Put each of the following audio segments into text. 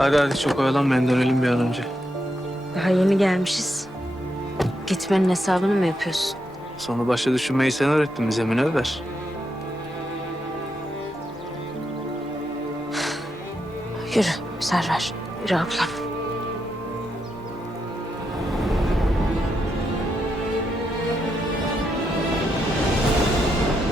Hadi hadi çok oyalanmayın dönelim bir an önce. Daha yeni gelmişiz. Gitmenin hesabını mı yapıyorsun? Sonu başa düşünmeyi sen öğrettin bize Münevver. Yürü Server. Yürü ablam.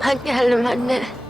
Ben geldim anne. Uy.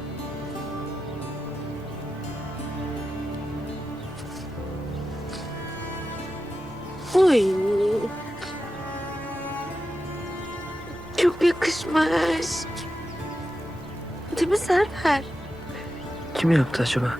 Kim yaptı acaba?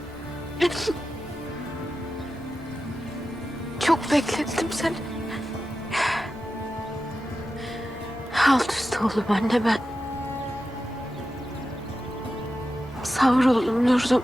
Çok beklettim seni. Alt üst oldum anne ben. Savruldum durdum.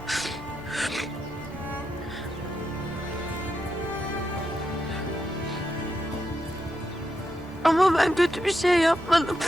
Ama ben kötü bir şey yapmadım.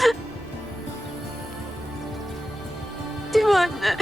Değil mi anne?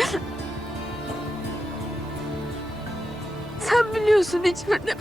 Biliyorsun hiçbirini.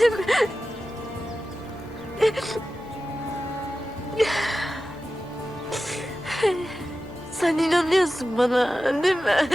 Değil mi? Sen inanıyorsun bana değil mi?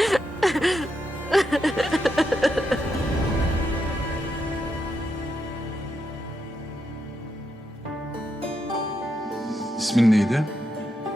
İsmin neydi?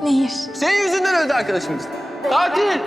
Nehir. Senin yüzünden öldü arkadaşımız. Tatil.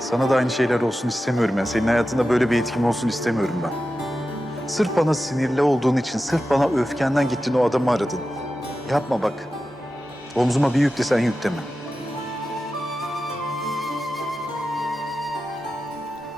Sana da aynı şeyler olsun istemiyorum ben. Senin hayatında böyle bir etkim olsun istemiyorum ben. Sırf bana sinirli olduğun için, sırf bana öfkenden gittin o adamı aradın. Yapma bak. Omzuma bir yük de sen yükleme.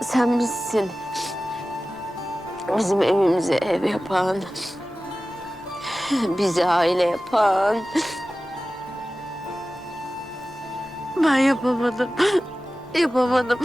Sen bizsin. Bizim evimizi ev yapan. Bizi aile yapan. Ben yapamadım. Yapamadım.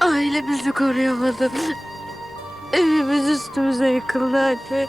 Ailemizi koruyamadım. Evimiz üstümüze yıkıldı anne.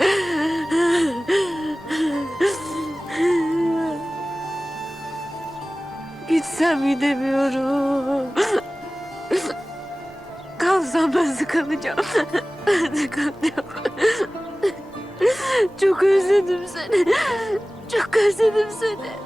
Gitsem gidemiyorum. Kalsam ben sıkılacağım. Ben sıkılacağım. Çok özledim seni. Çok özledim seni.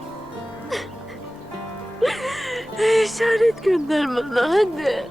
İşaret gönder bana hadi.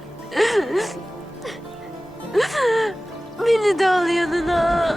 Beni de al yanına.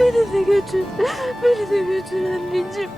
Beni de götür. Beni de götür anneciğim.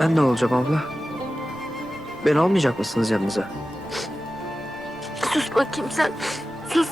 Ben ne olacağım abla? Beni almayacak mısınız yanınıza? Sus bakayım sen. Sus.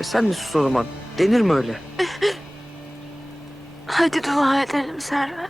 E sen de sus o zaman. Denir mi öyle? Hadi dua edelim Server.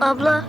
Abla.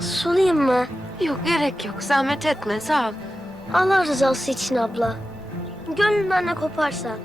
Sulayım mı? Yok gerek yok. Zahmet etme. Sağ ol. Allah rızası için abla gönlünden ne koparsa.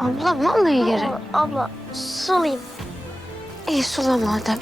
Abla vallahi yere. Abla, abla sulayım. İyi sula madem.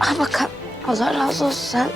Al bakalım. Allah razı olsun sen.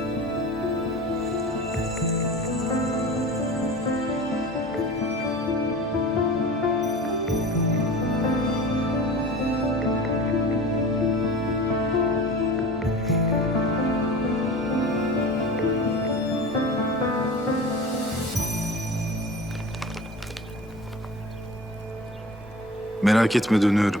Merak etme dönüyorum.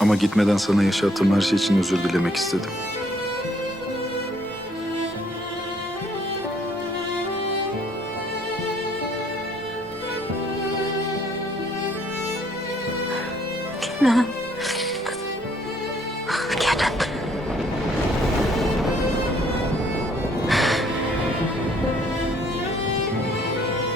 Ama gitmeden sana yaşattığım her şey için özür dilemek istedim.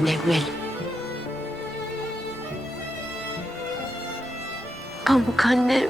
Annem benim. Pamuk annem.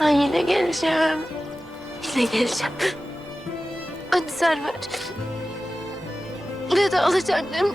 Ben yine geleceğim. Yine geleceğim. Hadi Server. Buraya da alacağım annem.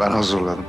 Ben hazırladım.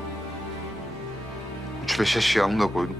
Üç beş eşyamı da koydum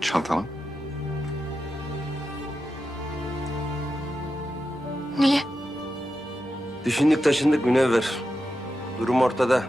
çantama. Niye? Düşündük taşındık Münevver. Durum ortada.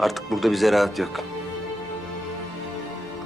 Artık burada bize rahat yok.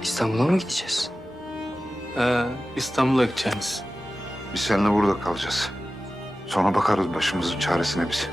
İstanbul'a mı gideceğiz? Ee, İstanbul'a gideceğiniz. Biz seninle burada kalacağız. Sonra bakarız başımızın çaresine biz.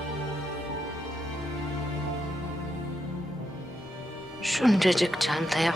Şuncacık çantaya.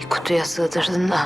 Bir kutuya sığdırdın da.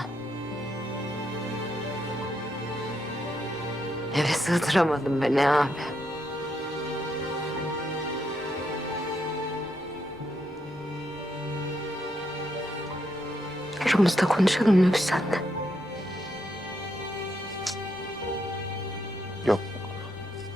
Eve sığdıramadım beni abi. Aramızda konuşalım mı biz seninle? Yok.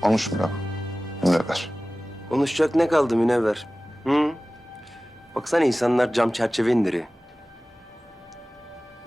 Konuşmuyor. Ne ver? Konuşacak ne kaldı Münevver? Hı? Baksana insanlar cam çerçeve indiriyor.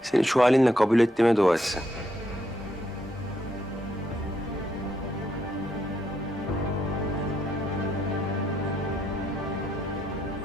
Seni şu halinle kabul ettiğime dua etsin.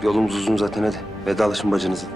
Yolumuz uzun zaten hadi. Vedalaşın bacınızı.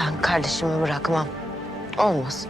Ben kardeşimi bırakmam. Olmaz.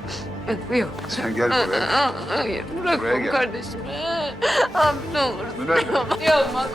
Yok, yok. Sen gel buraya. Hayır, Buraya bırakmam gel. kardeşimi. Abi ne olur. Münevver. Yapma.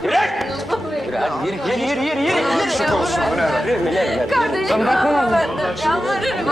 Hadi yürü, yürü, yürü, yürü, yürü. Aşık olsun Münevver. Yürü, Münevver. Kardeşim, ben benden yalvarırım.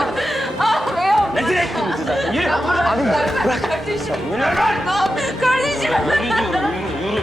Ah be yapma. ettin bizi zaten. Yürü. Abi bırak. Münevver. Kardeşim. Yürü diyorum yürü yürü.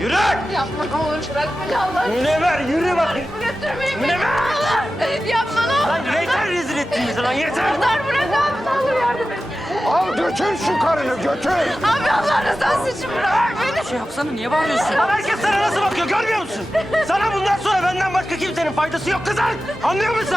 Yürü. Yapma ne olur bırakma ya Allah. Münevver yürü bak. Götürmeyin beni. Münevver. Ne olur. Yapma olur. Lan yeter rezil ettin bizi lan yeter. Kurtar bırak abi ne olur yardım et. Al götür şu karını götür. Abi Allah rızası için bırak beni. Şey yapsana niye bağırıyorsun? Lan herkes sana nasıl bakıyor görmüyor musun? Sana bundan sonra benden başka kimsenin faydası yok kızım. Anlıyor musun?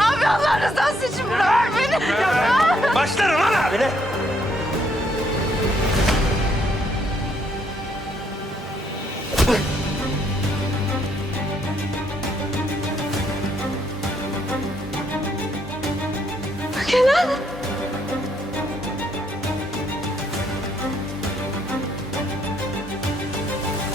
Abi Allah rızası için bırak beni. Başlarım lan abine.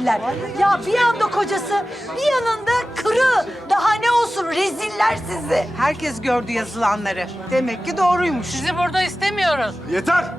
Reziller. Ya bir yanda kocası, bir yanında kırı. Daha ne olsun reziller sizi. Herkes gördü yazılanları. Demek ki doğruymuş. Sizi burada istemiyoruz. Yeter!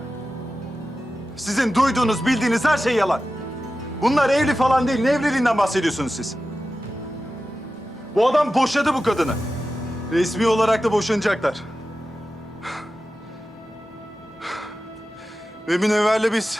Sizin duyduğunuz, bildiğiniz her şey yalan. Bunlar evli falan değil. Ne evliliğinden bahsediyorsunuz siz? Bu adam boşadı bu kadını. Resmi olarak da boşanacaklar. Ve Münevver'le biz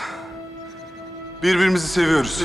birbirimizi seviyoruz.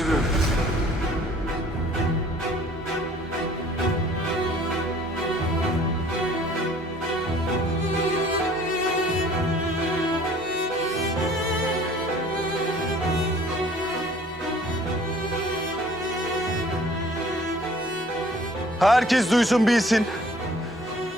Herkes duysun bilsin.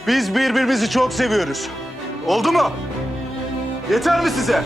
Biz birbirimizi çok seviyoruz. Oldu mu? Yeter mi size?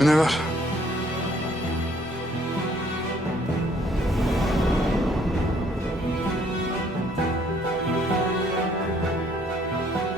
Münevver.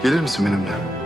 Gelir misin benimle?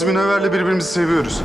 Biz Münevver'le birbirimizi seviyoruz.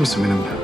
Misin benimle?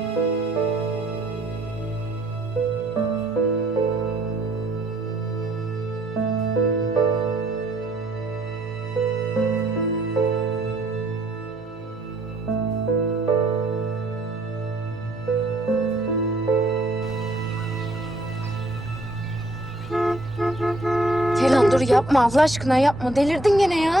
Yapma Allah aşkına yapma. Delirdin gene ya.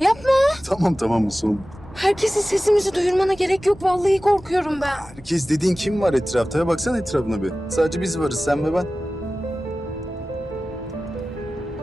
Yapma. Tamam tamam son. Herkesin sesimizi duyurmana gerek yok. Vallahi korkuyorum ben. Herkes dediğin kim var etrafta? Ya baksana etrafına bir. Sadece biz varız sen ve ben.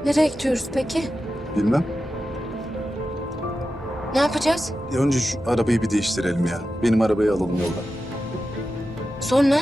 Nereye gidiyoruz peki? Bilmem. Ne yapacağız? Ya önce şu arabayı bir değiştirelim ya. Benim arabayı alalım yoldan. Sonra?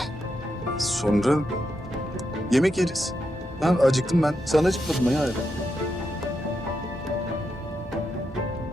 Sonra yemek yeriz. Ha, acıktım ben. Sen acıkmadın mı ya?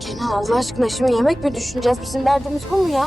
Kenan Allah aşkına şimdi yemek mi düşüneceğiz? Bizim derdimiz bu mu ya?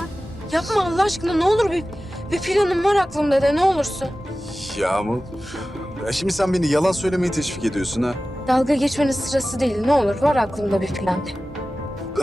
Yapma Allah aşkına ne olur bir, bir planım var aklımda de ne olursun. Ya ama... Ya şimdi sen beni yalan söylemeyi teşvik ediyorsun ha. Dalga geçmenin sırası değil ne olur var aklımda bir plan.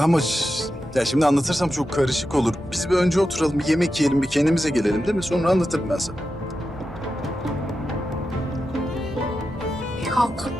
Ama ş- ya şimdi anlatırsam çok karışık olur. Biz bir önce oturalım, bir yemek yiyelim, bir kendimize gelelim değil mi? Sonra anlatırım ben sana. Yok.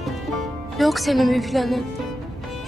Yok senin bir planın.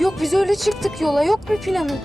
Yok biz öyle çıktık yola yok bir planın.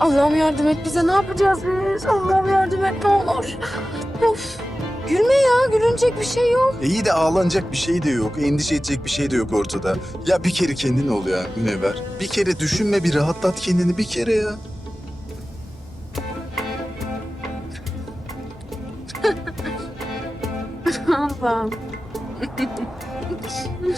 Allah'ım yardım et bize ne yapacağız biz? Allah'ım yardım et ne olur. Of. Gülme ya gülünecek bir şey yok. E iyi de ağlanacak bir şey de yok, endişe edecek bir şey de yok ortada. Ya bir kere kendin ol ya Münevver. Bir kere düşünme, bir rahatlat kendini bir kere ya.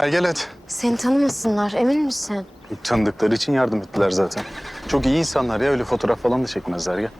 Gel gel hadi. Seni tanımasınlar emin misin? Tanıdıkları için yardım ettiler zaten. Çok iyi insanlar ya, öyle fotoğraf falan da çekmezler ya.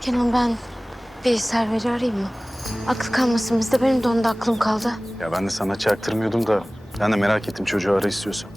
Kenan ben bir serveri arayayım mı? Aklı kalmasın bizde benim de onda aklım kaldı. Ya ben de sana çaktırmıyordum da ben de merak ettim çocuğu ara istiyorsan.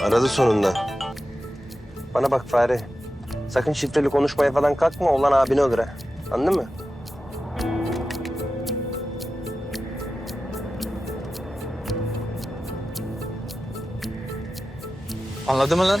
Aradı sonunda. Bana bak Fare. Sakın şifreli konuşmaya falan kalkma. Olan abini olur ha. Anladın mı? Anladın mı lan?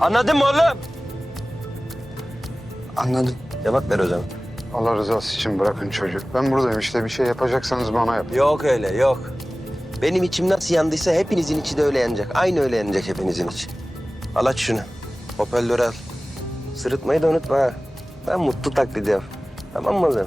Anladın mı oğlum? Anladım. Cevap ver o zaman. Allah rızası için bırakın çocuğu. Ben buradayım işte bir şey yapacaksanız bana yap. Yok öyle yok. Benim içim nasıl yandıysa hepinizin içi de öyle yanacak. Aynı öyle yanacak hepinizin içi. Al aç şunu. Hoparlörü al. Sırıtmayı da unutma ha. Ben mutlu taklidi yap. Tamam mı oğlum?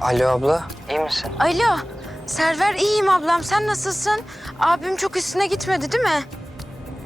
Alo abla. iyi misin? Alo Server iyiyim ablam sen nasılsın? Abim çok üstüne gitmedi değil mi?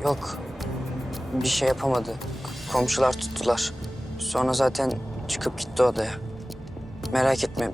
Yok. Bir şey yapamadı. Komşular tuttular. Sonra zaten çıkıp gitti odaya. Merak etme.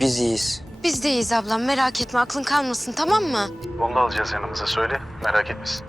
Biz iyiyiz. Biz de iyiyiz ablam merak etme aklın kalmasın tamam mı? Onu da alacağız yanımıza söyle, merak etmesin.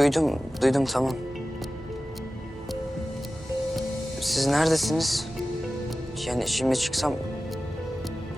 Duydum, duydum tamam. Siz neredesiniz? Yani şimdi çıksam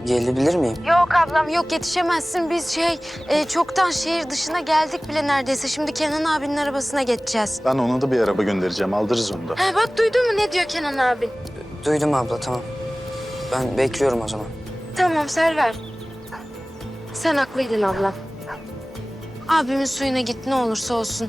gelebilir miyim? Yok ablam yok yetişemezsin biz şey e, çoktan şehir dışına geldik bile neredeyse. Şimdi Kenan abinin arabasına geçeceğiz. Ben ona da bir araba göndereceğim, aldırırız onu da. He bak duydun mu ne diyor Kenan abi? Duydum abla tamam. Ben bekliyorum o zaman. Tamam Server. Sen haklıydın ablam. Abimin suyuna git ne olursa olsun.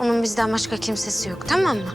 Onun bizden başka kimsesi yok tamam mı?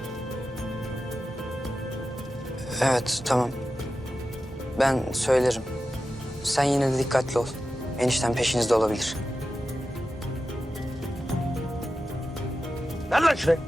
Evet tamam. Ben söylerim. Sen yine de dikkatli ol. Enişten peşinizde olabilir. Ver lan şurayı.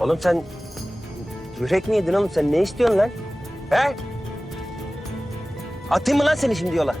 Oğlum sen yürek mi yedin oğlum? Sen ne istiyorsun lan? He? Atayım mı lan seni şimdi yola?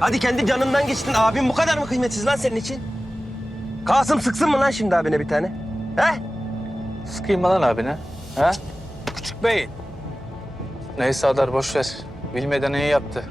Hadi kendi canından geçtin. Abim bu kadar mı kıymetsiz lan senin için? Kasım sıksın mı lan şimdi abine bir tane? He? Sıkayım mı lan abine? Ha? Küçük bey. Neyse Adar boş ver. Bilmeden iyi yaptı.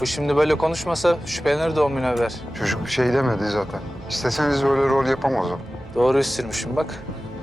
Bu şimdi böyle konuşmasa şüphelenirdi o münevver. Çocuk bir şey demedi zaten. İsteseniz böyle rol yapamaz o. Doğru istirmişim bak.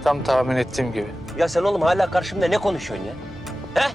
Tam tahmin ettiğim gibi. Ya sen oğlum hala karşımda ne konuşuyorsun ya? He?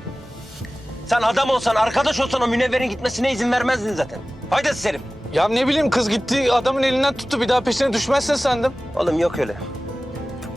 Sen adam olsan, arkadaş olsan o münevverin gitmesine izin vermezdin zaten. Faydasız herif. Ya ne bileyim kız gitti adamın elinden tuttu bir daha peşine düşmezsin sandım. Oğlum yok öyle.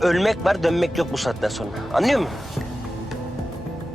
Ölmek var, dönmek yok bu saatten sonra. Anlıyor musun?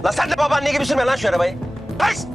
Lan sen de babaanne gibi sürme lan şu arabayı. Pes!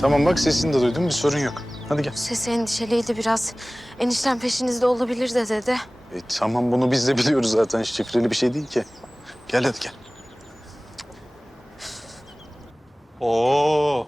Tamam bak sesini de duydum bir sorun yok. Hadi gel. Sesi endişeliydi biraz. Enişten peşinizde olabilir de dedi. E, tamam bunu biz de biliyoruz zaten şifreli bir şey değil ki. Gel hadi gel. Oo.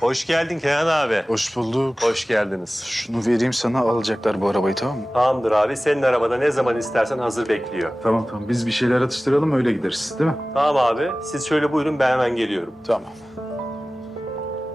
Hoş geldin Kenan abi. Hoş bulduk. Hoş geldiniz. Şunu vereyim sana alacaklar bu arabayı tamam mı? Tamamdır abi. Senin arabada ne zaman istersen hazır bekliyor. Tamam tamam biz bir şeyler atıştıralım öyle gideriz değil mi? Tamam abi. Siz şöyle buyurun ben hemen geliyorum. Tamam.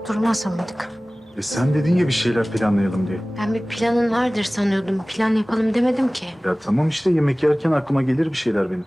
Durmaz mıydık? E sen dedin ya bir şeyler planlayalım diye. Ben bir planın vardır sanıyordum. Plan yapalım demedim ki. Ya tamam işte yemek yerken aklıma gelir bir şeyler benim.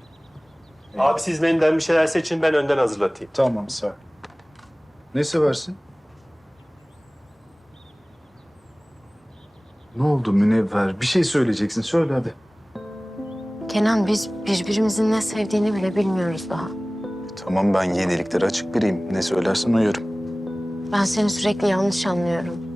Abi siz menüden bir şeyler seçin ben önden hazırlatayım. Tamam sağ ol. Ne seversin? Ne oldu Münevver? Bir şey söyleyeceksin. Söyle hadi. Kenan biz birbirimizin ne sevdiğini bile bilmiyoruz daha. Tamam ben yeniliklere açık biriyim. Ne söylersen uyarım. Ben seni sürekli yanlış anlıyorum.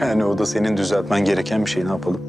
Yani o da senin düzeltmen gereken bir şey. Ne yapalım?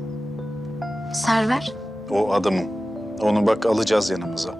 Server, O adamım. Onu bak alacağız yanımıza.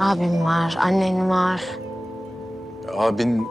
abim var, annen var. Abin...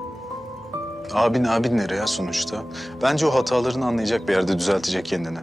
Abin abin nereye ya sonuçta? Bence o hatalarını anlayacak bir yerde düzeltecek kendini.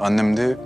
Annem de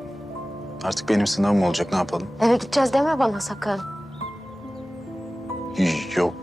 artık benim sınavım olacak. Ne yapalım? Eve gideceğiz deme bana sakın. Yok.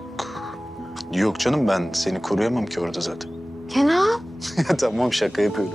Yok canım ben seni koruyamam ki orada zaten. Kenan. tamam şaka yapıyorum.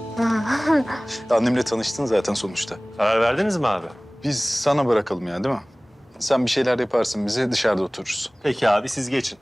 Annemle tanıştın zaten sonuçta. Karar verdiniz mi abi? Biz sana bırakalım ya değil mi? Sen bir şeyler yaparsın bize dışarıda otururuz. Peki abi siz geçin.